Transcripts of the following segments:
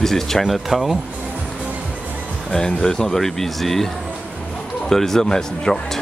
This is Chinatown and it's not very busy. Tourism has dropped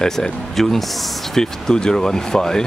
as at June 5th, 2015.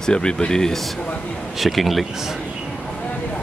See everybody is shaking legs.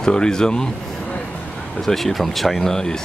Tourism, especially from China, is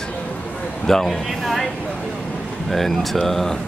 down. And uh,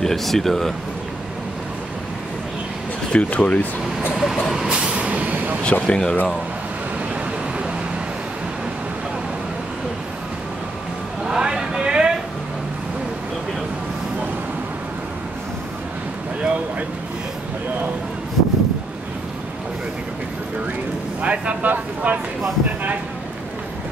you see the few tourists shopping around.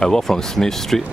I walk from Smith Street.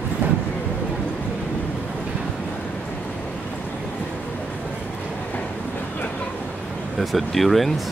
There's a durians.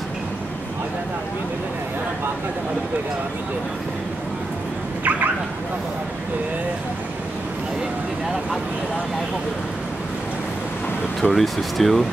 The tourists is still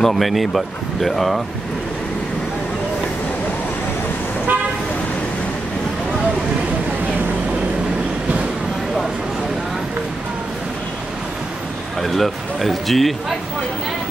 not many, but there are. I love SG.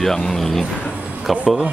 Young couple.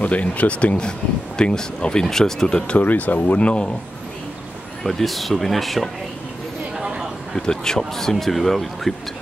All the interesting things of interest to the tourists I wouldn't know. But this souvenir shop with the shop seems to be well equipped.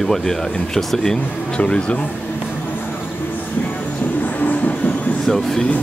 See what they are interested in, tourism, selfie.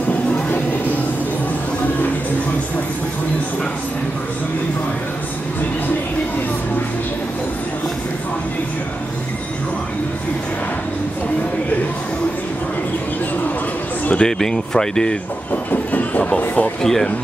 Today being Friday, about 4 p.m.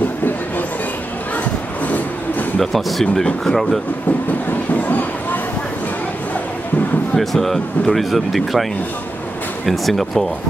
Does not seem to be crowded. There's a tourism decline in Singapore.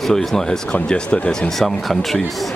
So it's not as congested as in some countries.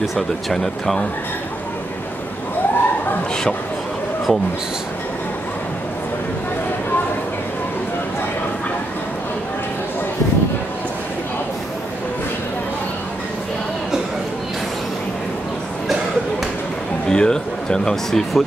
These are the Chinatown shop homes. Beer, Chinatown seafood.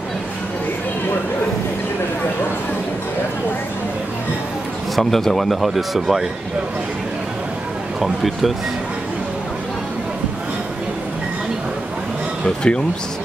Sometimes I wonder how they survive. Computers. Perfumes.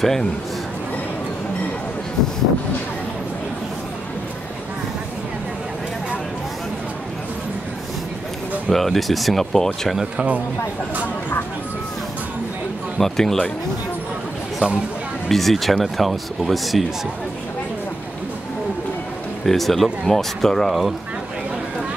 Fans. Well, this is Singapore Chinatown. Nothing like some busy Chinatowns overseas. It's a lot more sterile,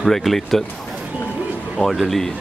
regulated, orderly.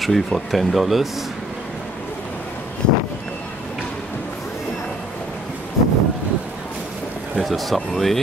Three for ten dollars. There's a subway.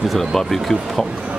These are the barbecue pork.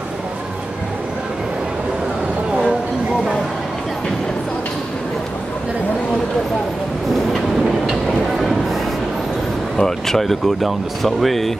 Try to go down the subway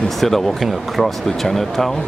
instead of walking across to Chinatown.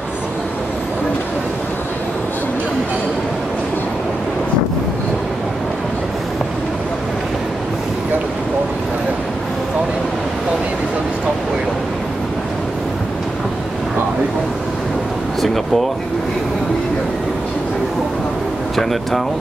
Singapore, Chinatown,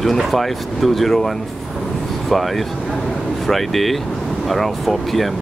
June 5, 2015, Friday, around 4 p.m.